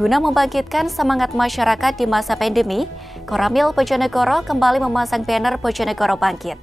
Guna membangkitkan semangat masyarakat di masa pandemi, Koramil Bojonegoro kembali memasang banner Bojonegoro Bangkit.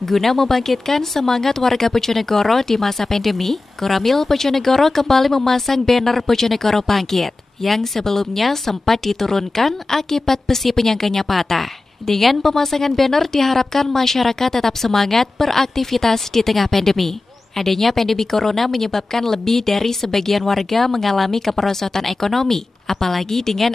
Guna membangkitkan semangat warga Bojonegoro di masa pandemi, Koramil Bojonegoro kembali memasang banner Bojonegoro Bangkit yang sebelumnya sempat diturunkan akibat besi penyangganya patah. Dengan pemasangan banner diharapkan masyarakat tetap semangat beraktivitas di tengah pandemi. Adanya pandemi corona menyebabkan lebih dari sebagian warga mengalami keperosotan ekonomi, apalagi dengan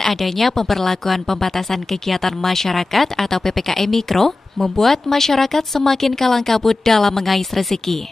adanya pemberlakuan pembatasan kegiatan masyarakat atau PPKM Mikro, membuat masyarakat semakin kalang kabut dalam mengais rezeki.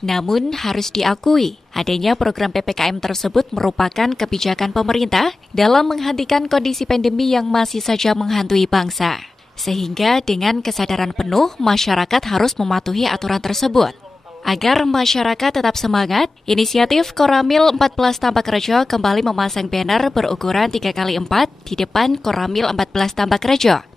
Namun harus diakui, adanya program PPKM tersebut merupakan kebijakan pemerintah dalam menghentikan kondisi pandemi yang masih saja menghantui bangsa. Sehingga dengan kesadaran penuh, masyarakat harus mematuhi aturan tersebut. Agar masyarakat tetap semangat, inisiatif Koramil 14 Tambak Rejo kembali memasang banner berukuran 3 x 4 di depan Koramil 14 Tambak Rejo.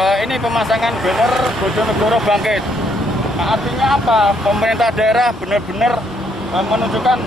Uh, ini pemasangan banner Bojonegoro Bangkit. Nah, artinya apa? Pemerintah daerah benar-benar uh, menunjukkan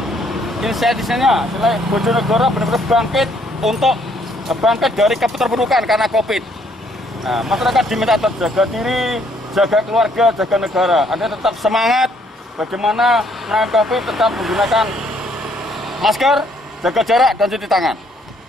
inisiatifnya, selain Bojonegoro benar-benar bangkit untuk uh, bangkit dari keterpurukan karena COVID. Nah, masyarakat diminta terjaga diri, jaga keluarga, jaga negara. Anda tetap semangat, bagaimana menangani COVID tetap menggunakan masker, jaga jarak, dan cuci tangan.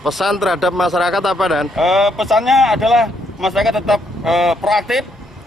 Pesan terhadap masyarakat apa dan? E, pesannya adalah masyarakat tetap e, proaktif,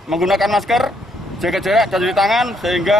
menggunakan masker, jaga jarak, dan cuci tangan, sehingga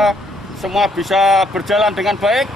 semua bisa berjalan dengan baik,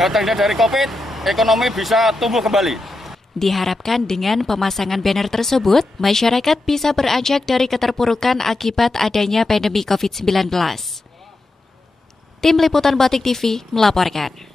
e, terhindar dari COVID, ekonomi bisa tumbuh kembali. Diharapkan dengan pemasangan banner tersebut, masyarakat bisa beranjak dari keterpurukan akibat adanya pandemi COVID-19. Tim Liputan Batik TV melaporkan.